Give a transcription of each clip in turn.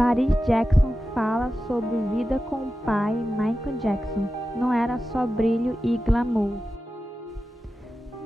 Paris Jackson fala sobre vida com o pai Michael Jackson. Não era só brilho e glamour.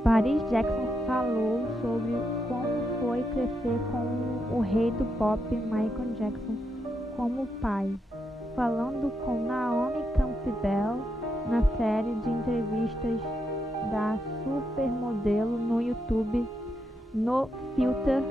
Paris Jackson falou sobre como foi crescer com o rei do pop Michael Jackson como pai, falando com Naomi Campbell na série de entrevistas da supermodelo no YouTube no Filter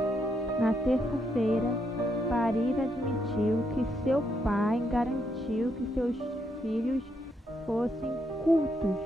na terça-feira. Paris admitiu que seu pai garantiu que seus filhos fossem cultos.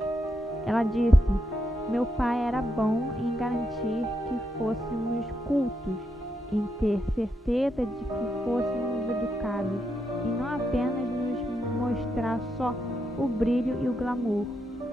Ela disse: Meu pai era bom em garantir que fôssemos cultos, em ter certeza de que fôssemos educados e não apenas nos mostrar só o brilho e o glamour,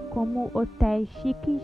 como hotéis chiques,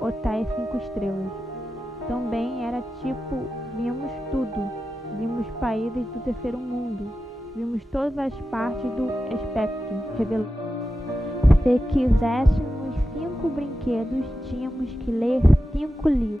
hotéis cinco estrelas. Também era tipo, vimos tudo, vimos países do terceiro mundo, vimos todas as partes do espectro. Se quiséssemos cinco brinquedos, tínhamos que ler cinco livros.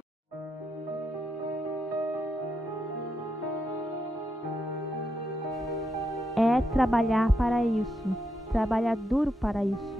É trabalhar para isso trabalhar duro para isso.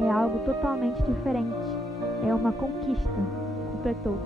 É algo totalmente diferente. É uma conquista, completou.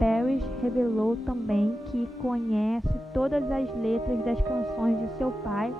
Paris revelou também que conhece todas as letras das canções de seu pai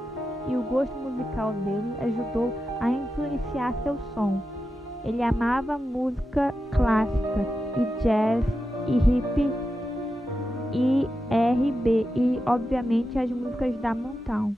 e o gosto musical dele ajudou a influenciar seu som. Ele amava música clássica e jazz e hip e R&B e obviamente as músicas da Motown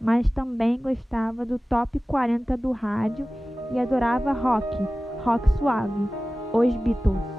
mas também gostava do top 40 do rádio e adorava rock, rock suave, os Beatles.